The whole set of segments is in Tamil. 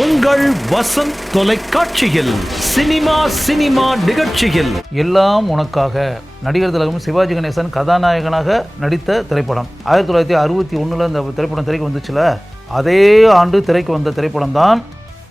உங்கள் வசந்த் தொலைக்காட்சியில் சினிமா சினிமா நிகழ்ச்சியில். எல்லாம் உனக்காக நடிகர் திலகம் சிவாஜி கணேசன் கதாநாயகனாக நடித்த திரைப்படம். ஆயிரத்தி தொள்ளாயிரத்தி அறுபத்தி ஒன்றில் இந்த திரைப்படம் திரைக்கு வந்துச்சுல? அதே ஆண்டு திரைக்கு வந்த திரைப்படம் தான்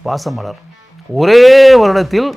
வாசமலர். ஒரே வருடத்தில்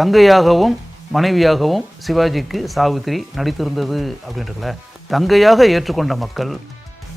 தங்கையாகவும் மனைவியாகவும் சிவாஜிக்கு சாவித்திரி நடித்திருந்தது அப்படின்றதுல தங்கையாக ஏற்றுக்கொண்ட மக்கள்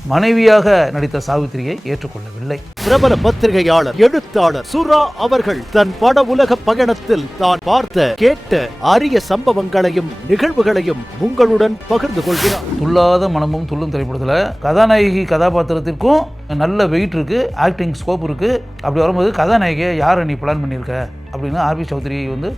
மனைவியாக நடித்த சாவித்திரியை ஏற்றுக்கொள்ளவில்லை. பிரபல பத்திரிகையாளர் எழுத்தாளர் சுரா அவர்கள் தன் பட உலக பயணத்தில் தான் பார்த்த கேட்ட அரிய சம்பவங்களையும் நிகழ்வுகளையும் உங்களுடன் பகிர்ந்து கொள்கிறார். துள்ளாத மனமும் துள்ளும் திரைப்படத்தில் கதாநாயகி கதாபாத்திரத்திற்கும் நல்ல வெயிட் இருக்குது ஆக்டிங் ஸ்கோப் இருக்குது அப்படி வரும்போது கதாநாயகியை யாரை நீ பிளான் பண்ணியிருக்க? அப்படின்னு ஆர்பி சௌத்ரி வந்து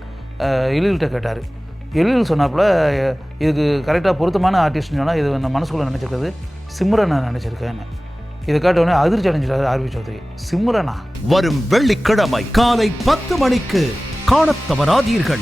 எழில்கிட்ட கேட்டார். எழில் சொன்னாப்புல இதுக்கு கரெக்டாக பொருத்தமான ஆர்டிஸ்ட்னு சொன்னால் இது நான் மனசுக்குள்ளே நினச்சிருக்கிறது சிம்ரன் நான். நினச்சிருக்கேன்னு இதை கேட்டவுடனே அதிர்ச்சி அடைஞ்சிட்டாரு ஆர்வி சௌத்ரி. சிம்ரனா. வரும் வெள்ளிக்கிழமை காலை பத்து மணிக்கு காணத் தவறாதீர்கள்.